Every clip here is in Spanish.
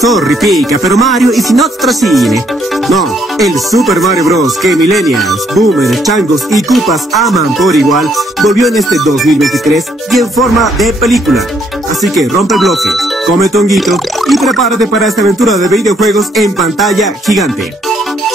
Sorry pica, pero Mario y sin otro cine. No, el Super Mario Bros. que millennials, boomers, changos y cupas aman por igual, volvió en este 2023 y en forma de película. Así que rompe el bloque, come tonguito y prepárate para esta aventura de videojuegos en pantalla gigante.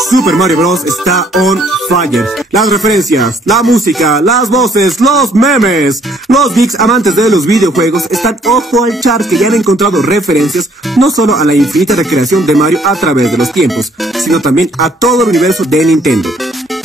Super Mario Bros. está on fire. Las referencias, la música, las voces, los memes. Los geeks amantes de los videojuegos están ojo al char que ya han encontrado referencias no solo a la infinita recreación de Mario a través de los tiempos, sino también a todo el universo de Nintendo.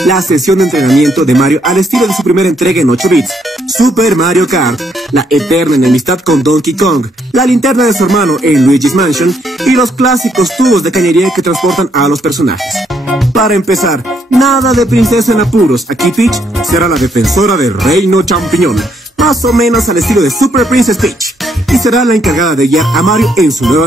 La sesión de entrenamiento de Mario al estilo de su primera entrega en 8 bits, Super Mario Kart, la eterna enemistad con Donkey Kong, la linterna de su hermano en Luigi's Mansion y los clásicos tubos de cañería que transportan a los personajes. Para empezar, nada de princesa en apuros. Aquí Peach será la defensora del reino champiñón, más o menos al estilo de Super Princess Peach. Y será la encargada de guiar a Mario en su nueva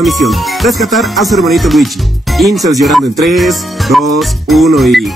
misión, rescatar a su hermanito Luigi. Incels llorando en 3, 2, 1 y...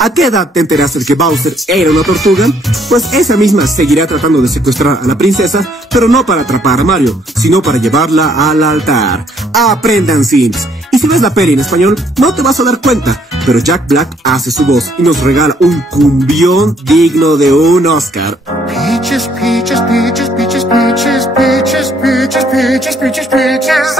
¿A qué edad te enteraste que Bowser era una tortuga? Pues esa misma seguirá tratando de secuestrar a la princesa, pero no para atrapar a Mario, sino para llevarla al altar. Aprendan Sims. Y si ves la peli en español, no te vas a dar cuenta, pero Jack Black hace su voz y nos regala un cumbión digno de un Oscar. Peaches, peaches, peaches, peaches, peaches, peaches, peaches, peaches, peaches, peaches.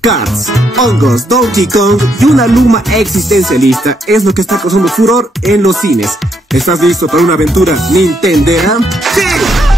Cats, hongos, Donkey Kong y una luma existencialista es lo que está causando furor en los cines. ¿Estás listo para una aventura Nintendera? ¡Sí!